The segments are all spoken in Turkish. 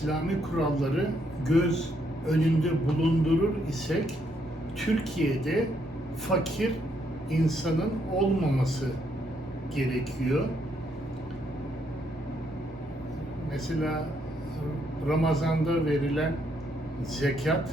İslami kuralları göz önünde bulundurur isek Türkiye'de fakir insanın olmaması gerekiyor. Mesela Ramazan'da verilen zekat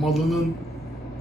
malının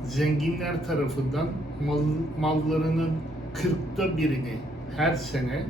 zenginler tarafından mal, mallarının kırkta birini her sene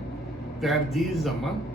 verdiği zaman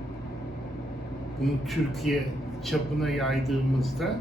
bunu Türkiye çapına yaydığımızda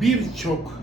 birçok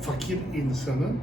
fakir insanın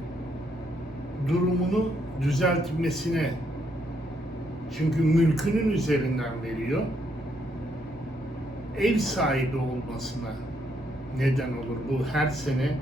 durumunu düzeltmesine çünkü mülkünün üzerinden veriyor ev sahibi olmasına neden olur. Bu her sene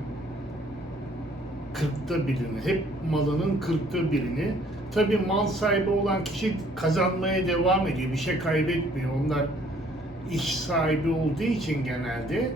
kırkta birini, hep malının kırkta birini. Tabi mal sahibi olan kişi kazanmaya devam ediyor, bir şey kaybetmiyor. Onlar iş sahibi olduğu için genelde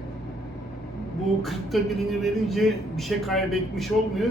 bu kırkta birini verince bir şey kaybetmiş olmuyor,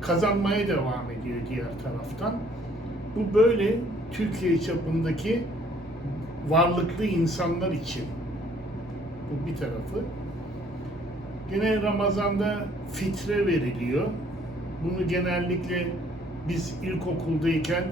kazanmaya devam ediyor diğer taraftan. Bu böyle Türkiye çapındaki varlıklı insanlar için. Bu bir tarafı. Yine Ramazan'da fitre veriliyor. Bunu genellikle biz ilkokuldayken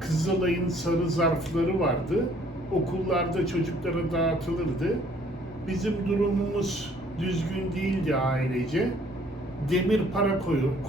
Kızılay'ın sarı zarfları vardı. Okullarda çocuklara dağıtılırdı. Bizim durumumuz düzgün değildi ailece. Demir para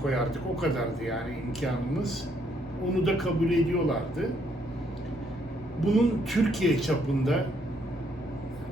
koyardık. O kadardı yani imkanımız. Onu da kabul ediyorlardı. Bunun Türkiye çapında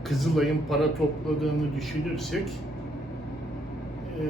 Kızılay'ın para topladığını düşünürsek ee,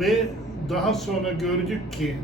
ve daha sonra gördük ki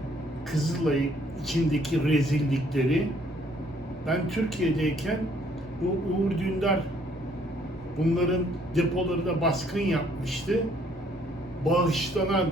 Kızılay içindeki rezillikleri ben Türkiye'deyken bu Uğur Dündar bunların depolarına baskın yapmıştı. Bağışlanan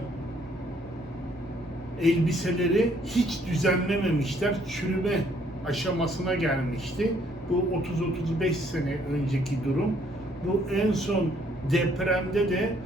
elbiseleri hiç düzenlememişler. Çürüme aşamasına gelmişti. Bu 30-35 sene önceki durum. Bu en son depremde de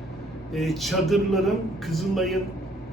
e, çadırların, Kızılay'ın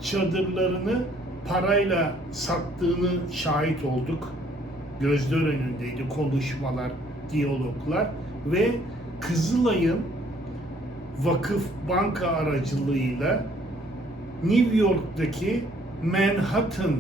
çadırlarını parayla sattığını şahit olduk. Gözler önündeydi konuşmalar, diyaloglar ve Kızılay'ın vakıf banka aracılığıyla New York'taki Manhattan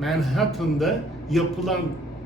Manhattan'da yapılan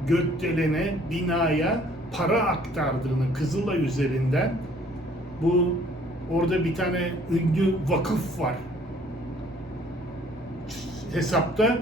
gökdelene, binaya para aktardığını Kızılay üzerinden bu orada bir tane ünlü vakıf var. Hesapta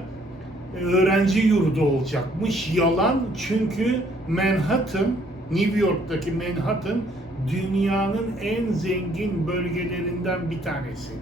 e, öğrenci yurdu olacakmış. Yalan çünkü Manhattan, New York'taki Manhattan dünyanın en zengin bölgelerinden bir tanesi.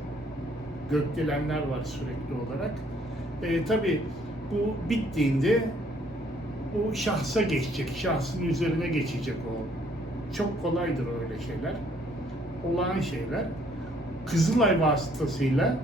Gökdelenler var sürekli olarak. E, tabii bu bittiğinde o şahsa geçecek, şahsın üzerine geçecek o. Çok kolaydır öyle şeyler. Olağan şeyler. Kızılay vasıtasıyla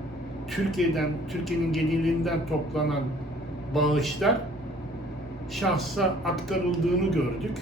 Türkiye'den, Türkiye'nin genelinden toplanan bağışlar şahsa aktarıldığını gördük.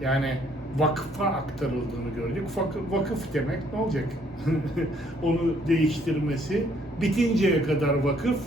Yani vakfa aktarıldığını gördük. Vakıf, vakıf demek ne olacak? Onu değiştirmesi bitinceye kadar vakıf,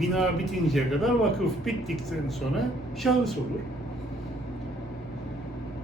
bina bitinceye kadar vakıf bittikten sonra şahıs olur.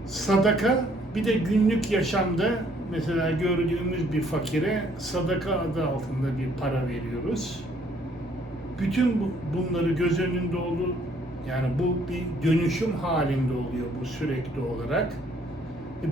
Sadaka bir de günlük yaşamda mesela gördüğümüz bir fakire sadaka adı altında bir para veriyoruz. Bütün bu- bunları göz önünde olur. Yani bu bir dönüşüm halinde oluyor bu sürekli olarak.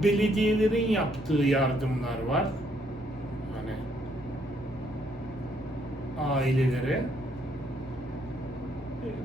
Belediyelerin yaptığı yardımlar var. Hani ailelere.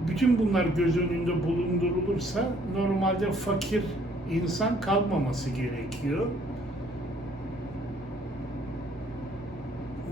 Bütün bunlar göz önünde bulundurulursa normalde fakir insan kalmaması gerekiyor.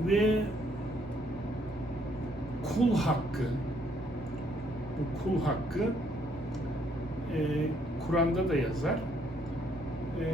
Ve kul hakkı bu kul hakkı e, Kur'an'da da yazar. E,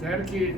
der ki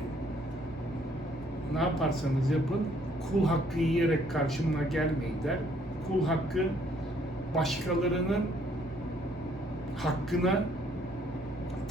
ne yaparsanız yapın kul hakkı yiyerek karşıma gelmeyin der. Kul hakkı başkalarının hakkına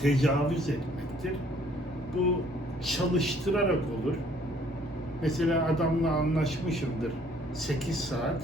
tecavüz etmektir. Bu çalıştırarak olur. Mesela adamla anlaşmışımdır 8 saat.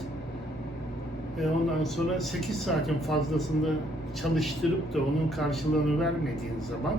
E, ondan sonra 8 saatin fazlasında çalıştırıp da onun karşılığını vermediğin zaman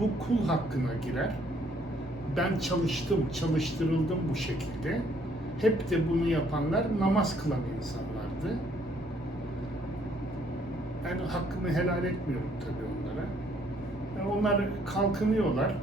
bu kul hakkına girer. Ben çalıştım, çalıştırıldım bu şekilde. Hep de bunu yapanlar namaz kılan insanlardı. Ben hakkımı helal etmiyorum tabii onlara. E, onlar kalkınıyorlar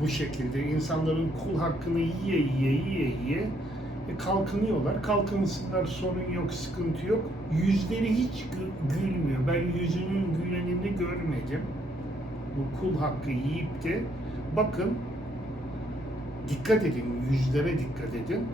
bu şekilde. insanların kul hakkını yiye yiye yiye yiye e, kalkınıyorlar. Kalkınsınlar sorun yok, sıkıntı yok. Yüzleri hiç gü- gülmüyor. Ben yüzünün gülenini görmedim. Bu kul hakkı yiyip de bakın dikkat edin, yüzlere dikkat edin.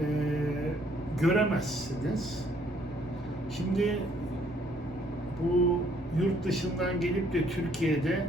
Ee, göremezsiniz. Şimdi bu yurt dışından gelip de Türkiye'de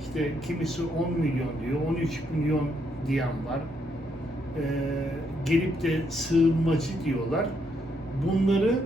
işte kimisi 10 milyon diyor, 13 milyon diyen var. Ee, gelip de sığınmacı diyorlar. Bunları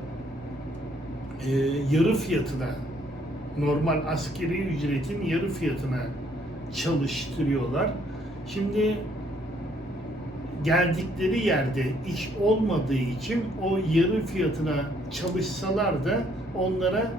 e, yarı fiyatına, normal askeri ücretin yarı fiyatına çalıştırıyorlar. Şimdi geldikleri yerde iş olmadığı için o yarı fiyatına çalışsalar da onlara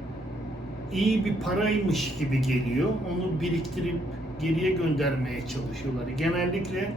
iyi bir paraymış gibi geliyor. Onu biriktirip geriye göndermeye çalışıyorlar. Genellikle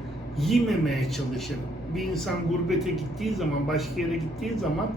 yememeye çalışır. Bir insan gurbete gittiği zaman, başka yere gittiği zaman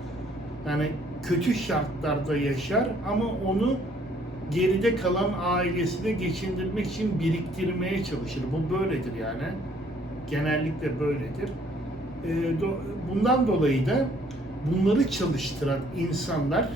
yani kötü şartlarda yaşar ama onu geride kalan ailesine geçindirmek için biriktirmeye çalışır. Bu böyledir yani. Genellikle böyledir. Ee, bundan dolayı da bunları çalıştıran insanlar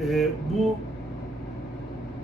e, bu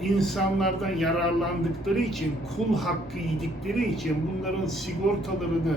insanlardan yararlandıkları için, kul hakkı yedikleri için, bunların sigortalarını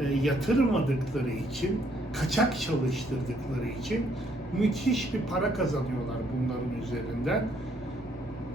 e, yatırmadıkları için, kaçak çalıştırdıkları için müthiş bir para kazanıyorlar bunların üzerinden.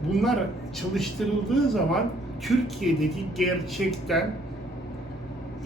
Bunlar çalıştırıldığı zaman Türkiye'deki gerçekten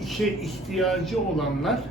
işe ihtiyacı olanlar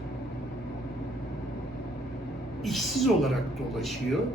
işsiz olarak dolaşıyor.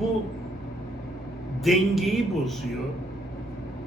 Bu dengeyi bozuyor.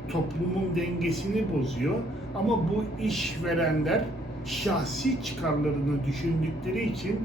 Toplumun dengesini bozuyor. Ama bu işverenler şahsi çıkarlarını düşündükleri için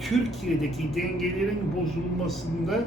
Türkiye'deki dengelerin bozulmasında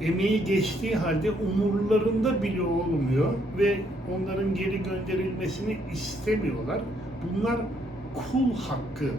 emeği geçtiği halde umurlarında bile olmuyor ve onların geri gönderilmesini istemiyorlar. Bunlar kul hakkı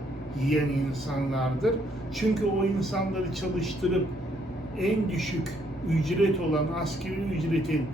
yiyen insanlardır. Çünkü o insanları çalıştırıp en düşük ücret olan askeri ücretin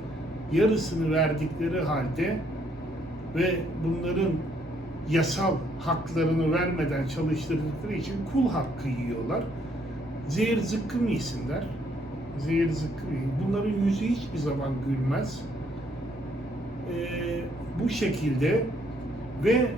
yarısını verdikleri halde ve bunların yasal haklarını vermeden çalıştırdıkları için kul hakkı yiyorlar. Zehir zıkkım yesinler. Zehir zıkkım. Bunların yüzü hiçbir zaman gülmez. Ee, bu şekilde ve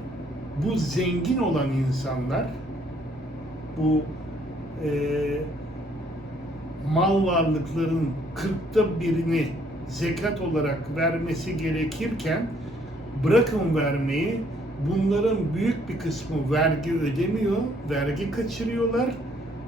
bu zengin olan insanlar bu e, mal varlıklarının kırkta birini zekat olarak vermesi gerekirken bırakın vermeyi bunların büyük bir kısmı vergi ödemiyor, vergi kaçırıyorlar.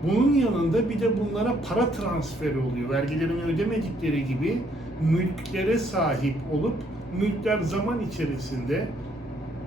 Bunun yanında bir de bunlara para transferi oluyor. Vergilerini ödemedikleri gibi mülklere sahip olup mülkler zaman içerisinde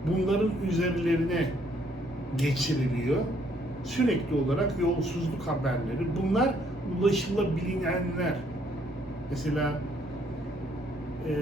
bunların üzerlerine geçiriliyor. Sürekli olarak yolsuzluk haberleri. Bunlar ulaşılabilinler. Mesela e,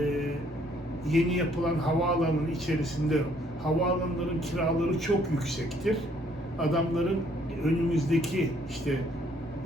yeni yapılan havaalanının içerisinde havaalanların kiraları çok yüksektir. Adamların önümüzdeki işte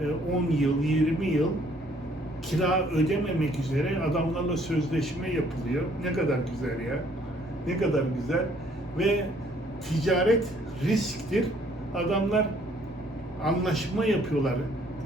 e, 10 yıl, 20 yıl kira ödememek üzere adamlarla sözleşme yapılıyor. Ne kadar güzel ya. Ne kadar güzel. Ve ticaret risktir. Adamlar anlaşma yapıyorlar.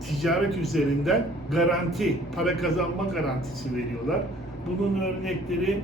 Ticaret üzerinden garanti, para kazanma garantisi veriyorlar. Bunun örnekleri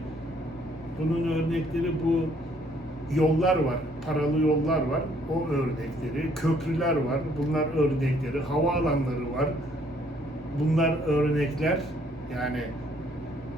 bunun örnekleri bu yollar var, paralı yollar var. O örnekleri, köprüler var. Bunlar örnekleri, havaalanları var. Bunlar örnekler. Yani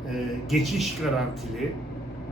e, geçiş garantili,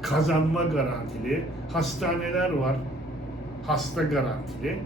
kazanma garantili, hastaneler var, hasta garantili.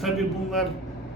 Tabii bunlar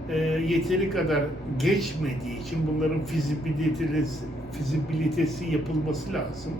e, yeteri kadar geçmediği için bunların fizibilitesi, fizibilitesi yapılması lazım.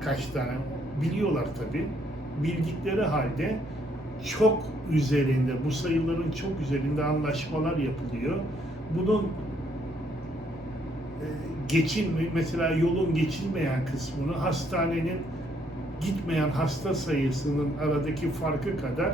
Kaç tane biliyorlar tabii. Bildikleri halde çok üzerinde, bu sayıların çok üzerinde anlaşmalar yapılıyor. Bunun e, geçilme, mesela yolun geçilmeyen kısmını hastanenin gitmeyen hasta sayısının aradaki farkı kadar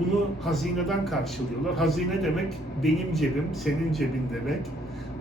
bunu hazineden karşılıyorlar. Hazine demek benim cebim, senin cebin demek.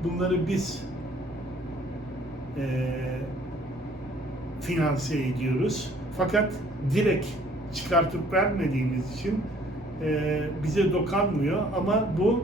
Bunları biz eee finanse ediyoruz. Fakat direkt çıkartıp vermediğimiz için eee, bize dokanmıyor ama bu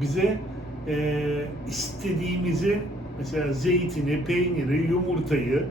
bize eee, istediğimizi mesela zeytini, peyniri, yumurtayı,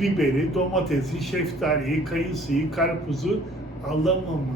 biberi, domatesi, şeftaliyi, kayısıyı, karpuzu alamamı,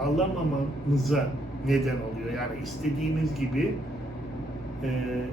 alamamamıza neden oluyor. Yani istediğimiz gibi eee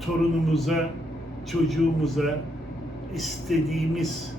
torunumuza, çocuğumuza istediğimiz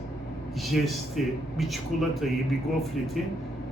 jesti, bir çikolatayı, bir gofreti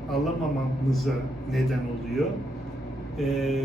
alamamamıza neden oluyor. Ee,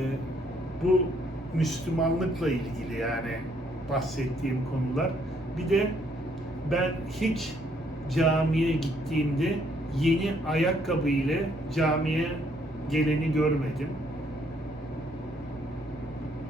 bu Müslümanlıkla ilgili yani bahsettiğim konular. Bir de ben hiç camiye gittiğimde yeni ayakkabı ile camiye geleni görmedim.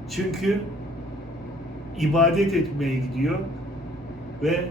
Çünkü ibadet etmeye gidiyor ve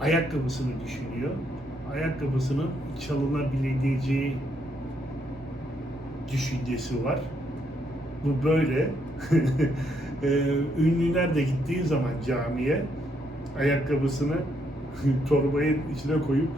ayakkabısını düşünüyor. Ayakkabısının çalınabileceği düşüncesi var. Bu böyle. Ee, Ünlüler de gittiği zaman camiye ayakkabısını torbayın içine koyup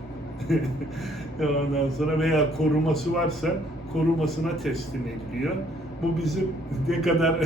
ondan sonra veya koruması varsa korumasına teslim ediliyor. Bu bizim ne kadar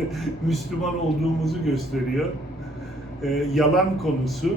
Müslüman olduğumuzu gösteriyor. Ee, yalan konusu,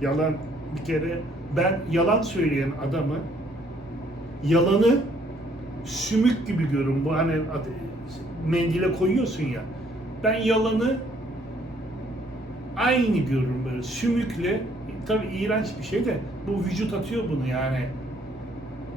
yalan bir kere ben yalan söyleyen adamı yalanı sümük gibi görüyorum. Bu hani mendile koyuyorsun ya. Ben yalanı aynı görürüm böyle sümükle. Tabii iğrenç bir şey de bu vücut atıyor bunu yani.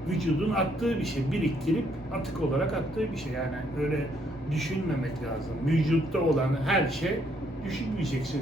Vücudun attığı bir şey, biriktirip atık olarak attığı bir şey yani öyle düşünmemek lazım. Vücutta olan her şey düşünmeyeceksin.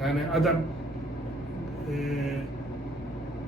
Yani adam e,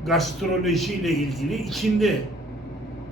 gastrolojiyle ilgili içinde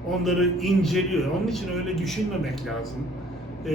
onları inceliyor. Onun için öyle düşünmemek lazım. E,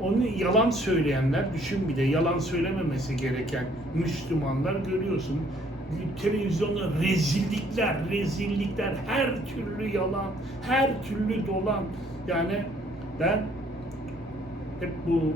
onu yalan söyleyenler, düşün bir de yalan söylememesi gereken Müslümanlar görüyorsun. Televizyonda rezillikler, rezillikler, her türlü yalan, her türlü dolan. Yani ben hep bu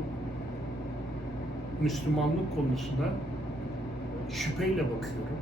Müslümanlık konusuna şüpheyle bakıyorum.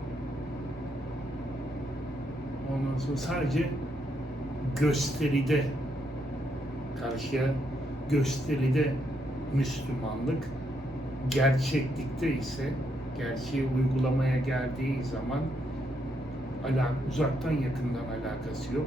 Ondan sonra sadece gösteride karşıya gösteride Müslümanlık gerçeklikte ise gerçeği uygulamaya geldiği zaman ala, uzaktan yakından alakası yok.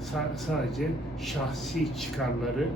Sa- sadece şahsi çıkarları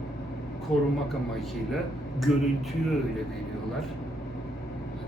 korumak amacıyla görüntüyü öyle veriyorlar.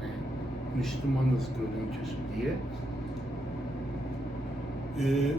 Hani Müslümanız görüntüsü diye. Ee,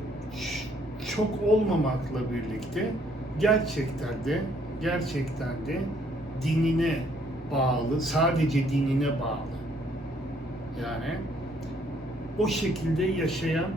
çok olmamakla birlikte gerçekten de gerçekten de dinine bağlı, sadece dinine bağlı. Yani o şekilde yaşayan,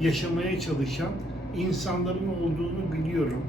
yaşamaya çalışan insanların olduğunu biliyorum.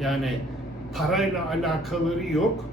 Yani parayla alakaları yok.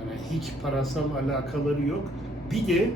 Yani hiç parasal alakaları yok. Bir de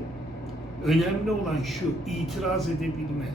önemli olan şu itiraz edebilme.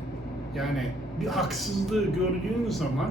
Yani bir haksızlığı gördüğün zaman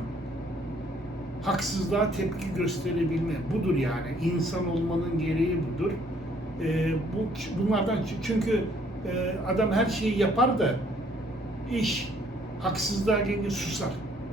haksızlığa tepki gösterebilme. Budur yani. İnsan olmanın gereği budur. Ee, bu bunlardan çünkü e, adam her şeyi yapar da iş haksızlığa gelince susar.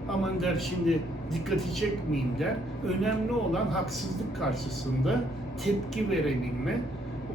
Aman der şimdi dikkati çekmeyeyim der. Önemli olan haksızlık karşısında tepki verebilme.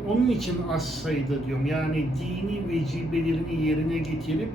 Onun için az sayıda diyorum. Yani dini vecibelerini yerine getirip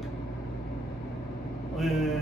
e,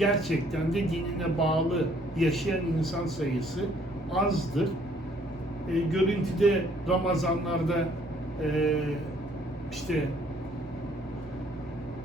gerçekten de dinine bağlı yaşayan insan sayısı azdır. E, görüntüde Ramazanlarda e, işte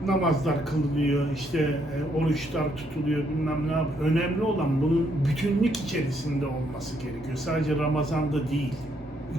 namazlar kılınıyor, işte e, oruçlar tutuluyor, bilmem ne yap. Önemli olan bunun bütünlük içerisinde olması gerekiyor. Sadece Ramazan'da değil.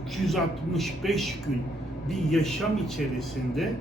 365 gün bir yaşam içerisinde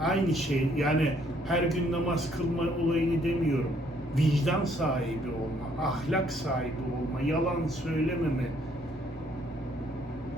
aynı şey. Yani her gün namaz kılma olayını demiyorum. Vicdan sahibi olma, ahlak sahibi olma, yalan söylememe,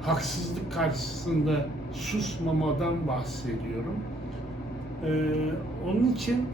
haksızlık karşısında susmamadan bahsediyorum. Ee, onun için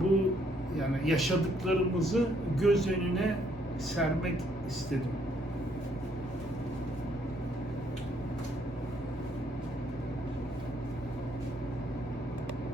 bu yani yaşadıklarımızı göz önüne sermek istedim.